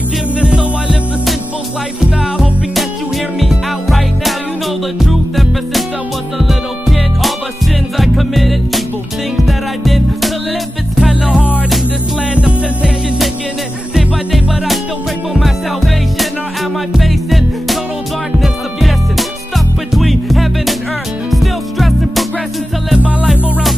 forgiveness, so I live a sinful lifestyle. Hoping that you hear me out right now. You know the truth, ever since I was a little kid, all the sins I committed, evil things that I did. To live, it's kinda hard in this land of temptation, taking it day by day, but I still pray for my salvation. Or am I facing total darkness of guessing? Stuck between heaven and earth, still stressing, progressing to live my life around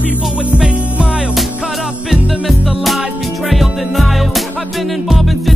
people with fake smiles. Caught up in the midst of lies, betrayal, denial. I've been involved in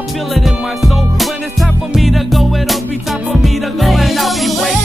I feel it in my soul. When it's time for me to go, it'll be time for me to go, and I'll be waiting.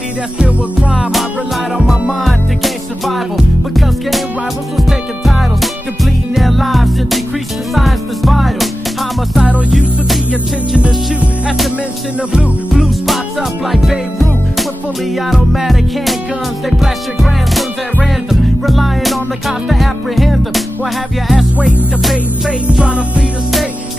city that's filled with crime. I relied on my mind to gain survival. Because getting rivals was taking titles? Depleting their lives and decreasing size that's vital. Homicidal use of the intention to shoot. At the mention of blue, blue spots up like Beirut. With fully automatic handguns They blast your grandsons at random. Relying on the cops to apprehend them. Or have your ass waiting to pay fate? Trying to flee the state.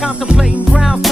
Contemplating grounds,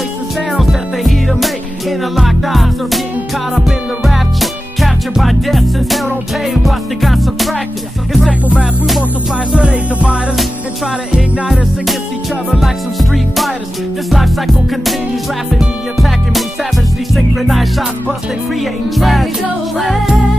multiply, so they divide us and try to ignite us against each other like some street fighters. This life cycle continues rapidly, attacking me savagely. Synchronized shots busting, creating tragedy.